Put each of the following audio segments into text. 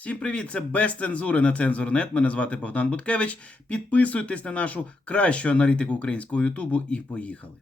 Всім привіт! Це без цензури на цензурнет. Мене звати Богдан Буткевич. Підписуйтесь на нашу кращу аналітику українського Ютубу і поїхали.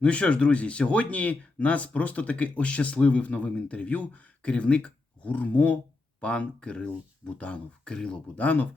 Ну що ж, друзі, сьогодні нас просто таки ощасливив новим інтерв'ю керівник гурмо пан Кирил Буданов. Кирило Буданов,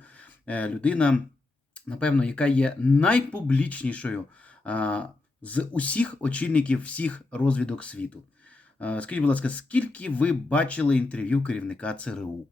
е, людина, напевно, яка є найпублічнішою з усіх очільників всіх розвідок світу. Е, Скажіть, будь ласка, скільки ви бачили інтерв'ю керівника ЦРУ?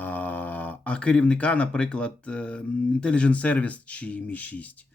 А, а керівника, наприклад, е, Intelligence Service чи Мі-6?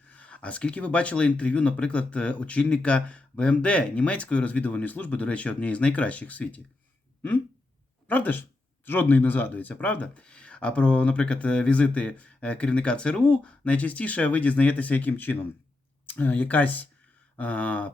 А скільки ви бачили інтерв'ю, наприклад, е, очільника БМД німецької розвідувальної служби, до речі, однієї з найкращих в світі? М? Правда ж? Жодної не згадується, правда? А про, наприклад, е, візити керівника ЦРУ найчастіше ви дізнаєтеся, яким чином якась е,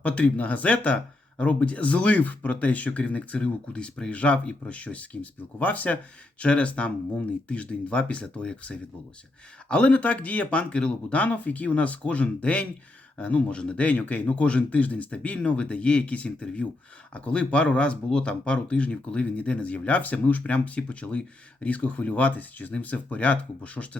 потрібна газета робить злив про те, що керівник ЦРУ кудись приїжджав і про щось з ким спілкувався через там мовний тиждень-два після того, як все відбулося. Але не так діє пан Кирило Буданов, який у нас кожен день. е, Ну, може, не день, окей, ну кожен тиждень стабільно видає якісь інтерв'ю. А коли пару раз було там пару тижнів, коли він ніде не з'являвся, ми ж прям всі почали різко хвилюватися, чи з ним все в порядку, бо що ж це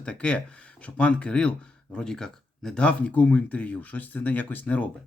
таке, що пан Кирил, вроді як, не дав нікому інтерв'ю, щось це якось не робить.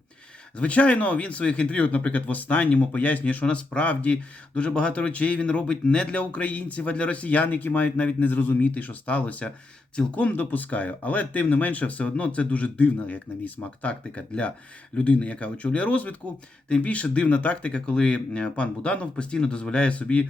Звичайно, він в своїх інтерв'ю, наприклад, в останньому пояснює, що насправді дуже багато речей він робить не для українців, а для росіян, які мають навіть не зрозуміти, що сталося. Цілком допускаю, але тим не менше, все одно це дуже дивна, як на мій смак, тактика для людини, яка очолює розвідку. Тим більше дивна тактика, коли е, пан Буданов постійно дозволяє собі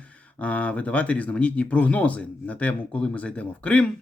видавати різноманітні прогнози на тему, коли ми зайдемо в Крим.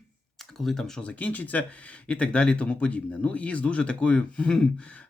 Коли там що закінчиться, і так далі, тому подібне. Ну і з дуже такою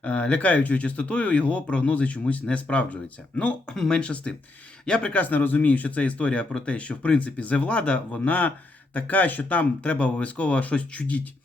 е, лякаючою частотою його прогнози чомусь не справджуються. Ну, менше з тим. Я прекрасно розумію, що це історія про те, що в принципі влада, вона така, що там треба обов'язково щось чудіть.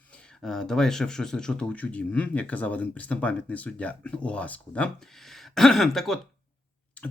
Е, Давай ще щось що то учудім, як казав один преснопам'ятний суддя ОАСКу. Да? так от.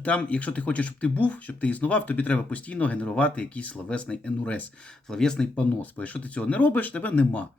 Там, якщо ти хочеш, щоб ти був, щоб ти існував, тобі треба постійно генерувати якийсь словесний енурез, словесний панос. Бо якщо ти цього не робиш, тебе нема.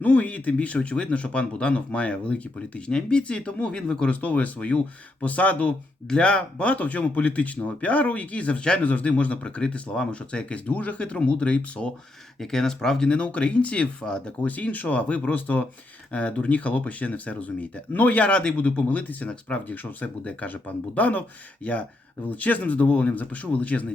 Ну і тим більше очевидно, що пан Буданов має великі політичні амбіції, тому він використовує свою посаду для багато в чому політичного піару, який звичайно завжди можна прикрити словами, що це якесь дуже хитромудре іпсо, яке насправді не на українців, а для когось іншого, а ви просто е, дурні халопи ще не все розумієте. Ну я радий буду помилитися. Насправді, якщо все буде, каже пан Буданов, я величезним задоволенням запишу величезне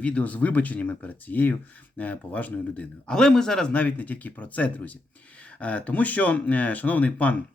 відео з вибаченнями перед цією е, поважною людиною. Але ми зараз навіть не тільки про це, друзі. Е, Тому що, е, шановний пан.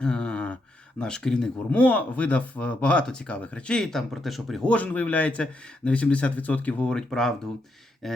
е, Наш керівник Гурмо видав багато цікавих речей там про те, що Пригожин, виявляється, на 80% говорить правду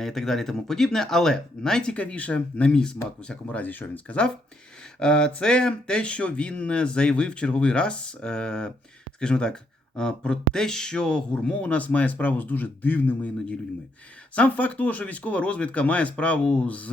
і так далі, тому подібне. Але найцікавіше, на мій смак, у всякому разі, що він сказав, це те, що він заявив черговий раз, скажімо так, про те, що гурмо у нас має справу з дуже дивними іноді людьми. Сам факт того, що військова розвідка має справу з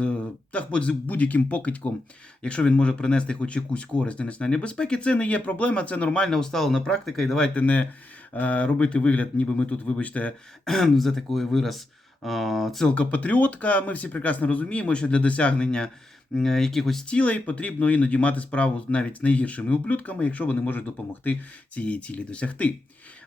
так, будь- з будь-яким покидьком, якщо він може принести хоч якусь користь для національної безпеки, це не є проблема, це нормальна усталена практика. І давайте не е, робити вигляд, ніби ми тут, вибачте, за такий вираз. е, Цілка патріотка. Ми всі прекрасно розуміємо, що для досягнення е, якихось цілей потрібно іноді мати справу навіть з найгіршими ублюдками, якщо вони можуть допомогти цієї цілі досягти.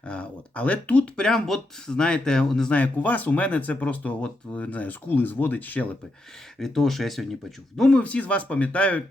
Е, От. Але тут, прям, от, знаєте, не знаю, як у вас, у мене це просто от, е, не знаю, скули зводить щелепи від того, що я сьогодні почув. Думаю, всі з вас пам'ятають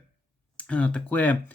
е, таке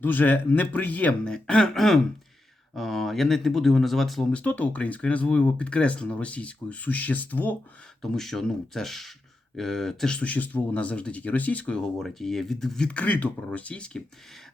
дуже неприємне. е, Я навіть не буду його називати словом істота українською, я назву його підкреслено російською существо, тому що ну, це ж. Е, Це ж существо у нас завжди тільки російською говорить, і є від, відкрито проросійським.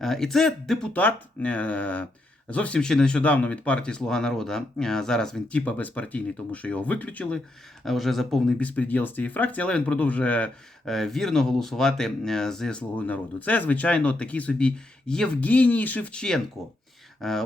Е, І це депутат, е, зовсім ще нещодавно від партії Слуга народу. Е, Зараз він типа безпартійний, тому що його виключили вже за повний безпреділ з цієї фракції, але він продовжує вірно голосувати з Слугою народу. Це, звичайно, такий собі Євгеній Шевченко.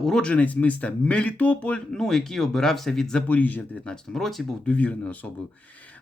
Уродженець міста Мелітополь, ну, який обирався від Запоріжжя в 19-му році, був довіреною особою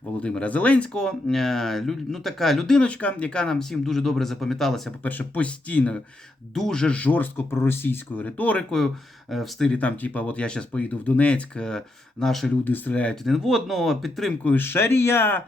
Володимира Зеленського. Е, Ну, така людиночка, яка нам всім дуже добре запам'яталася, по-перше, постійною, дуже жорстко проросійською риторикою, е, в стилі там, типа, от я зараз поїду в Донецьк, е, наші люди стріляють один в одного, підтримкою Шарія,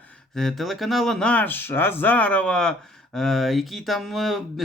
телеканала Наш, Азарова. Який там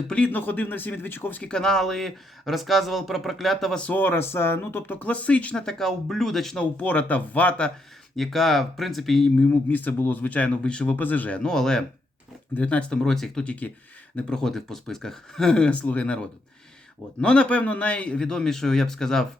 плідно ходив на всі медведчуковські канали, розказував про проклятого Сороса. Ну, тобто класична така ублюдочна, упората вата яка, в принципі, йому б місце було, звичайно, більше в ОПЗЖ. Ну, але в 19-му році хто тільки не проходив по списках Слуги народу. От. Ну, напевно, найвідомішою, я б сказав,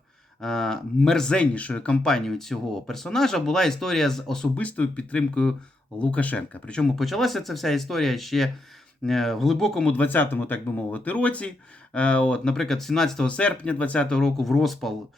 мерзеннішою кампанією цього персонажа була історія з особистою підтримкою Лукашенка. Причому почалася ця вся історія ще е, в глибокому 20-му, так би мовити, році. Е, От, наприклад, 17 серпня 20-го року в розпал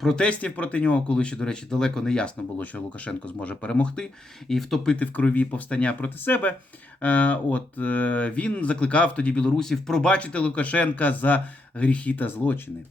протестів проти нього, коли ще, до речі, далеко не ясно було, що Лукашенко зможе перемогти і втопити в крові повстання проти себе. Е, От е, він закликав тоді білорусів пробачити Лукашенка за гріхи та злочини.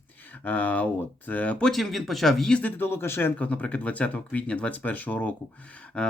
От. е, Потім він почав їздити до Лукашенка, наприклад, 20 квітня 21 року.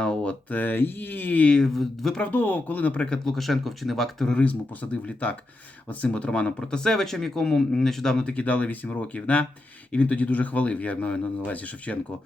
От. е, І виправдовував, коли, наприклад, Лукашенко вчинив акт тероризму, посадив літак оцим от Романом Протасевичем, якому нещодавно таки дали 8 років. Да? І він тоді дуже хвалив, я маю на увазі Шевченко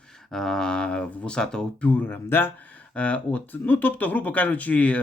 вусатого пюрера. Да? Е, От. Ну, тобто, грубо кажучи.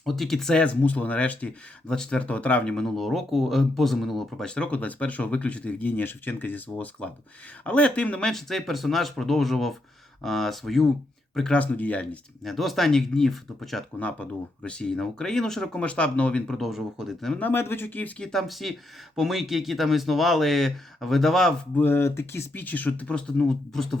От тільки це змусило нарешті 24 травня минулого року, е, позаминулого, пробачте, року, 21-го, виключити Євгенія Шевченка зі свого складу. Але тим не менше цей персонаж продовжував а, свою прекрасну діяльність. До останніх днів, до початку нападу Росії на Україну широкомасштабного, він продовжував ходити на Медведчуківські, там всі помийки, які там існували, видавав е, такі спічі, що ти просто, ну, просто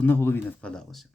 на голові не вкладалося.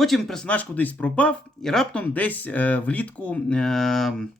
Потім персонаж кудись пропав, і раптом десь е, влітку е,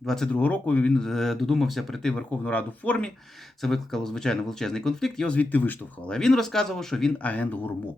22-го року він е, додумався прийти в Верховну Раду в формі. Це викликало, звичайно, величезний конфлікт, його звідти виштовхували. А він розказував, що він агент гурмо,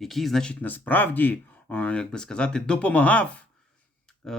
який, значить, насправді, е, як би сказати, допомагав. Е,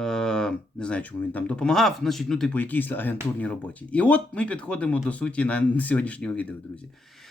не знаю, чому він там допомагав, значить, ну, типу, якійсь агентурній роботі. І от ми підходимо до суті на сьогоднішнього відео, друзі.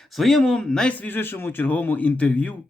В своєму найсвіжішому черговому інтерв'ю е,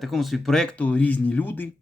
такому собі проєкту Різні люди.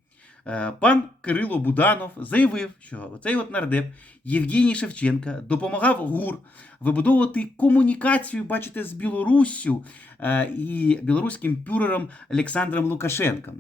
е, Пан Кирило Буданов заявив, що оцей от нардеп Євгеній Шевченка допомагав ГУР вибудовувати комунікацію, бачите, з Білоруссю е, і білоруським пюрером Олександром Лукашенком.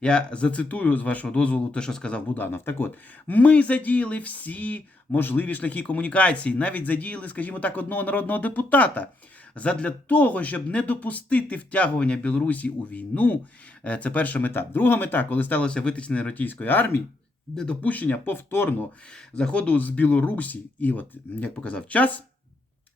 Я зацитую з вашого дозволу те, що сказав Буданов. Так от, ми задіяли всі можливі шляхи комунікації, навіть задіяли, скажімо так, одного народного депутата. Задля того, щоб не допустити втягування Білорусі у війну, Е, це перша мета. Друга мета, коли сталося витиснення російської армії, недопущення повторного заходу з Білорусі. І от, як показав час,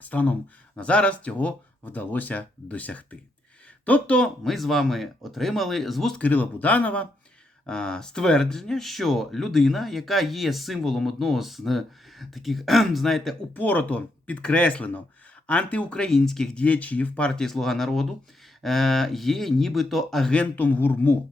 станом на зараз цього вдалося досягти. Тобто, ми з вами отримали з вуст Кирила Буданова ствердження, що людина, яка є символом одного з е, таких, знаєте, упорото підкреслено антиукраїнських діячів партії Слуга народу, е, є нібито агентом гурмо,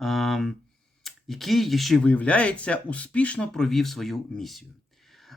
е, який ще виявляється успішно провів свою місію.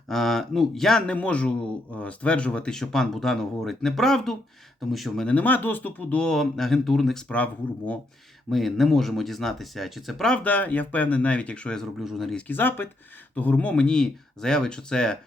Е, Ну, я не можу е, стверджувати, що пан Буданов говорить неправду, тому що в мене нема доступу до агентурних справ гурмо. Ми не можемо дізнатися, чи це правда. Я впевнений, навіть якщо я зроблю журналістський запит, то гурмо мені заявить, що це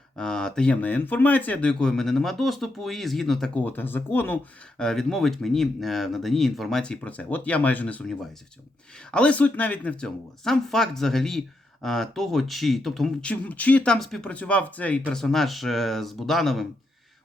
таємна інформація, до якої мене нема доступу, і згідно такого та закону е, відмовить мені е, в наданні інформації про це. От я майже не сумніваюся в цьому. Але суть навіть не в цьому. Сам факт взагалі е, того, чи, тобто, чи, чи там співпрацював цей персонаж е, з Будановим,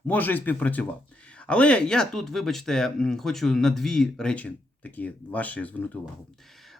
може і співпрацював. Але я тут, вибачте, хочу на дві речі такі ваші звернути увагу.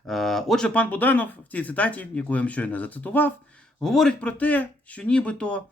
Е, Отже, пан Буданов в цій цитаті, яку я вам щойно зацитував, говорить про те, що нібито е,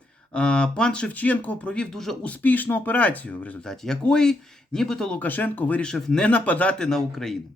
пан Шевченко провів дуже успішну операцію, в результаті якої нібито Лукашенко вирішив не нападати на Україну.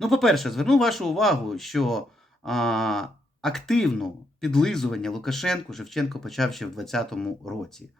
Ну, по-перше, зверну вашу увагу, що а, активно підлизування Лукашенку Шевченко почав ще в 2020 році.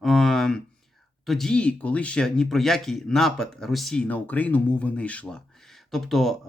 А, тоді, коли ще ні про який напад Росії на Україну мова не йшла. Тобто,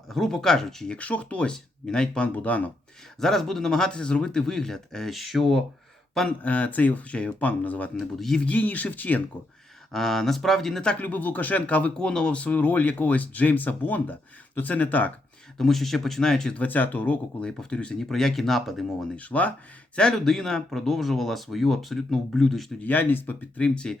грубо кажучи, якщо хтось, і навіть пан Буданов, зараз буде намагатися зробити вигляд, е, що пан е, цей я його паном називати не буду, Євгеній Шевченко. А, насправді не так любив Лукашенка, а виконував свою роль якогось Джеймса Бонда, то це не так. Тому що ще починаючи з 20-го року, коли я повторюся, ні про які напади мова не йшла, ця людина продовжувала свою абсолютно ублюдочну діяльність по підтримці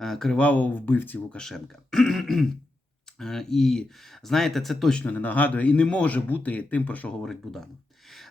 е, кривавого вбивці Лукашенка. Е, І знаєте, це точно не нагадує і не може бути тим, про що говорить Буданов.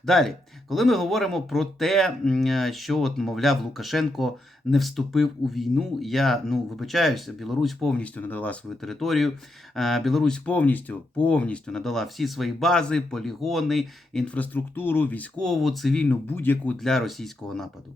Далі, коли ми говоримо про те, е, що, от, мовляв, Лукашенко не вступив у війну, я ну вибачаюся, Білорусь повністю надала свою територію. Е, Білорусь повністю повністю надала всі свої бази, полігони, інфраструктуру, військову, цивільну, будь-яку для російського нападу.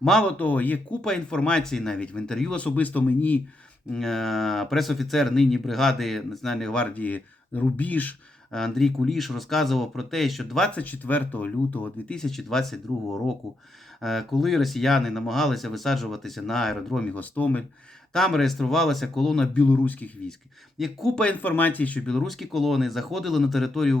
Мало того, є купа інформації навіть в інтерв'ю особисто мені. е, Пресофіцер нині бригади Національної гвардії Рубіж Андрій Куліш розказував про те, що 24 лютого 2022 року, е, коли росіяни намагалися висаджуватися на аеродромі Гостомель, там реєструвалася колона білоруських військ. Є купа інформації, що білоруські колони заходили на територію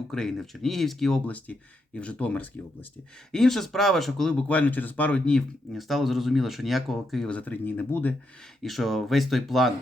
України в Чернігівській області і в Житомирській області. Інша справа, що коли буквально через пару днів стало зрозуміло, що ніякого Києва за три дні не буде, і що весь той план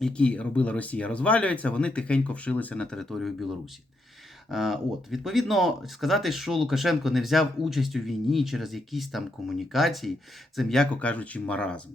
які робила Росія, розвалюються, вони тихенько вшилися на територію Білорусі. Е, От, відповідно, сказати, що Лукашенко не взяв участь у війні через якісь там комунікації, це, м'яко кажучи, маразм.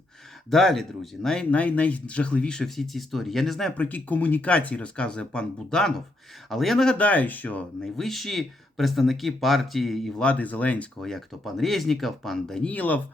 Далі, друзі, най, най, найжахливіше всі ці історії. Я не знаю, про які комунікації розказує пан Буданов, але я нагадаю, що найвищі представники партії і влади Зеленського, як то пан Резніков, пан Данілов, е,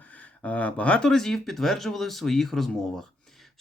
багато разів підтверджували в своїх розмовах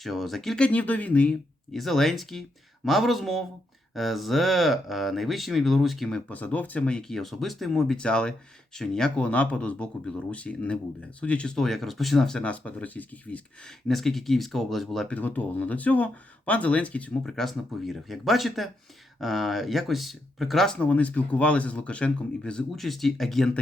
що за кілька днів до війни і Зеленський мав розмову е, з е, найвищими білоруськими посадовцями, які особисто йому обіцяли, що ніякого нападу з боку Білорусі не буде. Судячи з того, як розпочинався напад російських військ, і наскільки Київська область була підготовлена до цього, пан Зеленський цьому прекрасно повірив. Як бачите, е, якось прекрасно вони спілкувалися з Лукашенком і без участі агента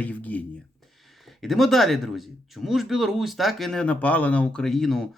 Євгенія. Ідемо далі, друзі. Чому ж Білорусь так і не напала на Україну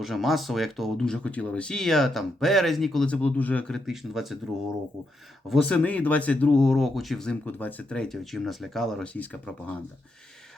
уже масово, як того дуже хотіла Росія, там березні, коли це було дуже критично, 22-го року, восени 22-го року чи взимку 23-го, чим нас лякала російська пропаганда.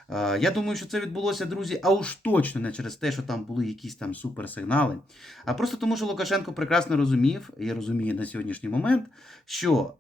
А, Я думаю, що це відбулося, друзі, а уж точно не через те, що там були якісь там суперсигнали, а просто тому, що Лукашенко прекрасно розумів і розуміє на сьогоднішній момент, що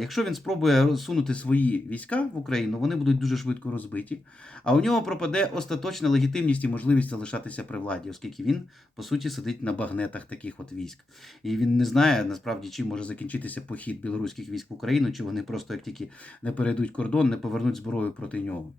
якщо він спробує розсунути свої війська в Україну, вони будуть дуже швидко розбиті, а у нього пропаде остаточна легітимність і можливість залишатися при владі, оскільки він, по суті, сидить на багнетах таких от військ. І він не знає насправді, чим може закінчитися похід білоруських військ в Україну, чи вони просто як тільки не перейдуть кордон, не повернуть зброю проти нього.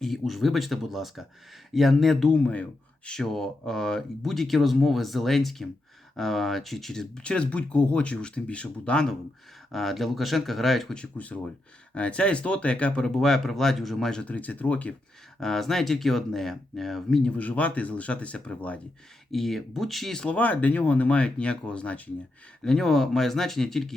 І уж вибачте, будь ласка, я не думаю, що е, будь-які розмови з Зеленським е, чи через, через будь-кого, чи уж тим більше Будановим, е, для Лукашенка грають хоч якусь роль. Е, ця істота, яка перебуває при владі вже майже 30 років, е, знає тільки одне: е, вміння виживати і залишатися при владі. І будь-чиї слова для нього не мають ніякого значення. Для нього має значення тільки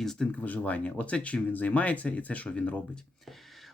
інстинкт виживання. Оце чим він займається, і це, що він робить.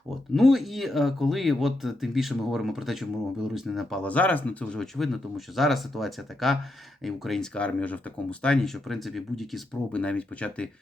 От. Ну і е, коли от, тим більше ми говоримо про те, чому Білорусь не напала зараз, ну це вже очевидно, тому що зараз ситуація така, і українська армія вже в такому стані, що в принципі будь-які спроби навіть почати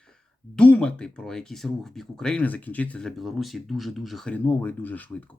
думати про якийсь рух в бік України закінчиться для Білорусі дуже-дуже хріново і дуже швидко.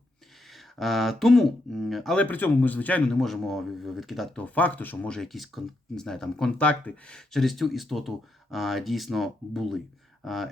Е, Тому, але при цьому ми, звичайно, не можемо відкидати того факту, що може якісь не знаю, там, контакти через цю істоту а, дійсно були.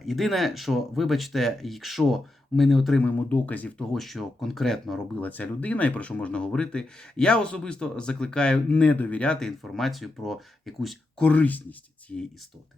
Єдине, що, вибачте, якщо ми не отримуємо доказів того, що конкретно робила ця людина і про що можна говорити, я особисто закликаю не довіряти інформацію про якусь корисність цієї істоти.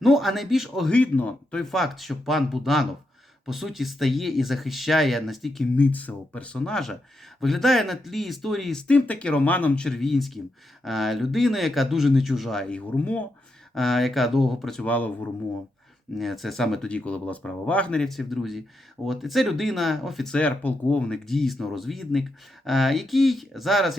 Ну, а найбільш огидно той факт, що пан Буданов по суті стає і захищає настільки ницого персонажа, виглядає на тлі історії з тим таки Романом Червінським, е, людина, яка дуже не чужа і гурмо, е, яка довго працювала в гурмо. Е, Це саме тоді, коли була справа вагнерівців, друзі. От і це людина, офіцер, полковник, дійсно розвідник, е, який зараз,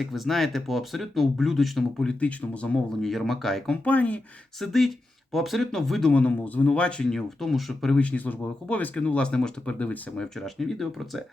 як ви знаєте, по абсолютно ублюдочному політичному замовленню Єрмака і компанії сидить по абсолютно видуманому звинуваченню в тому, що перевищення службових обов'язків. Ну, власне, можете передивитися моє вчорашнє відео про це,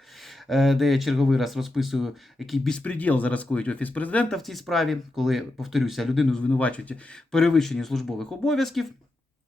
е, де я черговий раз розписую, який безпреділ зараз коїть офіс президента в цій справі, коли повторюся, людину звинувачують в перевищенні службових обов'язків.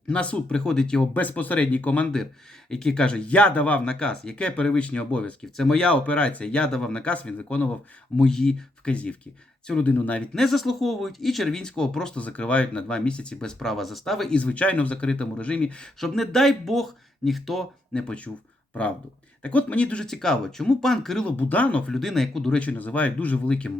На суд приходить його безпосередній командир, який каже: Я давав наказ, яке перевищення обов'язків? Це моя операція. Я давав наказ, він виконував мої вказівки. Цю людину навіть не заслуховують, і Червінського просто закривають на два місяці без права застави і, звичайно, в закритому режимі, щоб, не дай Бог, ніхто не почув правду. Так от мені дуже цікаво, чому пан Кирило Буданов, людина, яку, до речі, називають дуже великим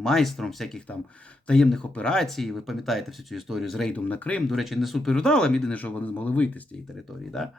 майстром всяких там таємних операцій. Ви пам'ятаєте всю цю історію з рейдом на Крим. До речі, не суперудалим, єдине, що вони змогли вийти з цієї території. Да?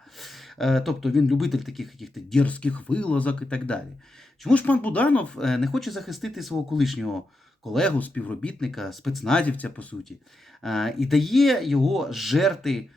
Е, тобто він любитель таких яких-то дерзких вилазок і так далі. Чому ж пан Буданов е, не хоче захистити свого колишнього колегу, співробітника, спецназівця, по суті, е, і дає його жерти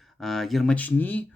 єрмачні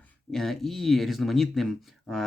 і різноманітним,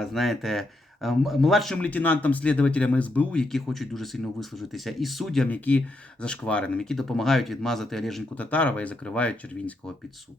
знаєте, младшим лейтенантам, слідувателям СБУ, які хочуть дуже сильно вислужитися, і суддям, які зашквареним, які допомагають відмазати Олеженьку Татарова і закривають Червінського під суд.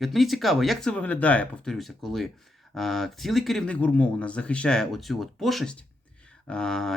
І от мені цікаво, як це виглядає, повторюся, коли е, цілий керівник гурмо нас захищає оцю от пошесть,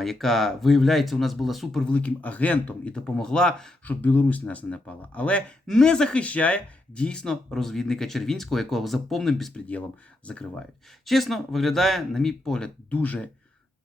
яка, виявляється, у нас була супервеликим агентом і допомогла, щоб Білорусь на нас не напала, але не захищає дійсно розвідника Червінського, якого за повним безпреділом закривають. Чесно, виглядає, на мій погляд, дуже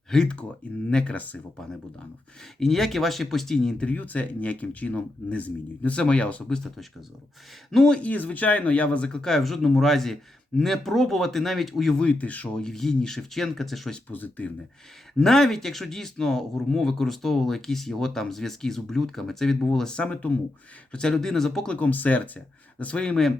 гидко і некрасиво, пане Буданов. І ніякі ваші постійні інтерв'ю це ніяким чином не змінюють. Ну, це моя особиста точка зору. Ну і звичайно, я вас закликаю в жодному разі не пробувати навіть уявити, що Євгеній Шевченка це щось позитивне. Навіть якщо дійсно гурмо використовувало якісь його там зв'язки з ублюдками, це відбувалося саме тому, що ця людина за покликом серця, за своїми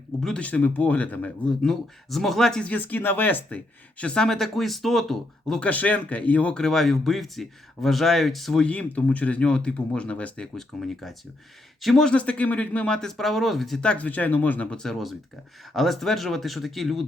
ублюдочними поглядами, ну, змогла ці зв'язки навести, що саме таку істоту Лукашенка і його криваві вбивці вважають своїм, тому через нього типу можна вести якусь комунікацію. Чи можна з такими людьми мати справу розвідці? Так, звичайно, можна, бо це розвідка. Але стверджувати, що такі люди,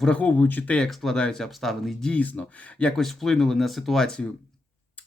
враховуючи те, як складаються обставини, дійсно якось вплинули на ситуацію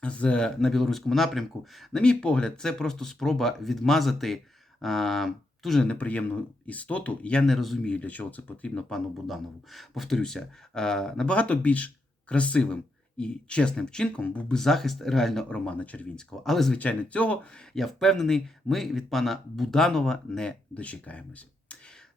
з, на білоруському напрямку, на мій погляд, це просто спроба відмазати а, дуже неприємну істоту. Я не розумію, для чого це потрібно пану Буданову. Повторюся, а, набагато більш красивим. І чесним вчинком був би захист реально Романа Червінського. Але, звичайно, цього я впевнений, ми від пана Буданова не дочекаємося.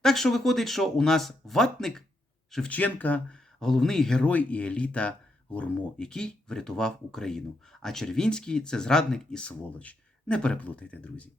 Так що виходить, що у нас ватник Шевченка, головний герой і еліта Гурмо, який врятував Україну. А Червінський це зрадник і сволоч. Не переплутайте, друзі.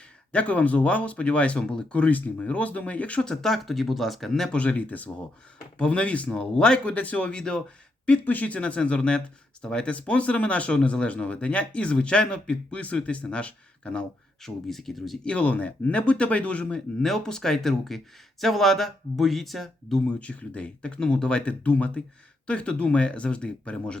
Дякую вам за увагу. Сподіваюся, вам були корисні мої роздуми. Якщо це так, тоді, будь ласка, не пожалійте свого повновісного лайку для цього відео. Підпишіться на Цензорнет, ставайте спонсорами нашого незалежного видання і, звичайно, підписуйтесь на наш канал Шоу-Бізики, друзі. І головне, не будьте байдужими, не опускайте руки. Ця влада боїться думаючих людей. Так ну давайте думати. Той, хто думає, завжди переможе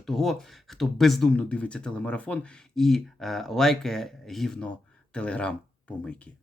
того, хто бездумно дивиться телемарафон і е, лайкає гівно телеграм помийки.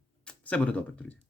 Все буде добре, друзі.